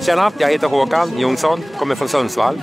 Tjena, jag heter Håkan Jonsson, kommer från Sundsvall.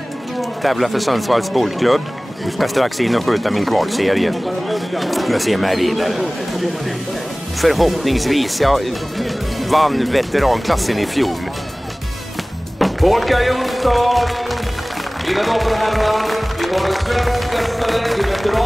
Tävlar för Sundsvalls bollklubb. Ska strax in och skjuta min kvalserie Jag ser mig vidare. Förhoppningsvis. Jag vann veteranklassen i fjol. Håkan Jonsson! Mina damer och herrar, vi har en svensk mästare i veteran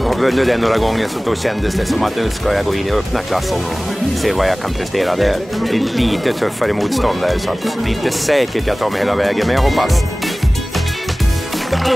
har vunnit den några gånger så då kändes det som att nu ska jag gå in i öppna klassen och se vad jag kan prestera där. Det är lite tuffare motstånd där så att det är inte säkert jag tar mig hela vägen men jag hoppas.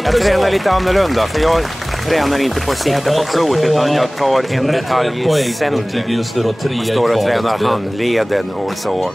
Jag tränar lite annorlunda för jag tränar inte på att sikta på klot utan jag tar en detalj i center. Jag står och tränar handleden och så.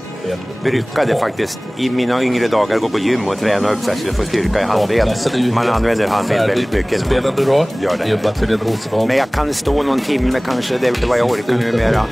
Brukade faktiskt i mina yngre dagar gå på gym och träna upp jag får styrka i handleden. Man använder handled väldigt mycket. När man gör det. Men jag kan stå någon timme kanske, det är vad jag orkar numera.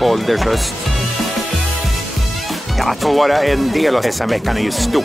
På ålders höst. Ja, att få vara en del av SM-veckan är ju stort.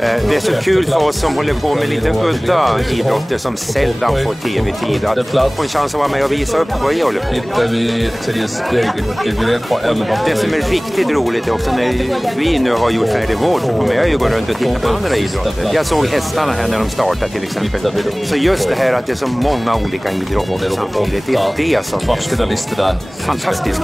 Eh, Det är så kul för oss som håller på med lite udda idrotter som sällan får tv-tid att få en chans att vara med och visa upp vad vi håller på med. Hittar vi Therese Berggren på 11 Det som är riktigt roligt är också när vi nu har gjort färdig vård så kommer jag ju gå runt och titta på andra idrotter. Jag såg hästarna här när de startade till exempel. Så just det här att det är så många olika idrotter samtidigt, det är det som är fantastiskt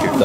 kul.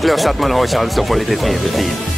Plus att man har chans att få lite tv-tid.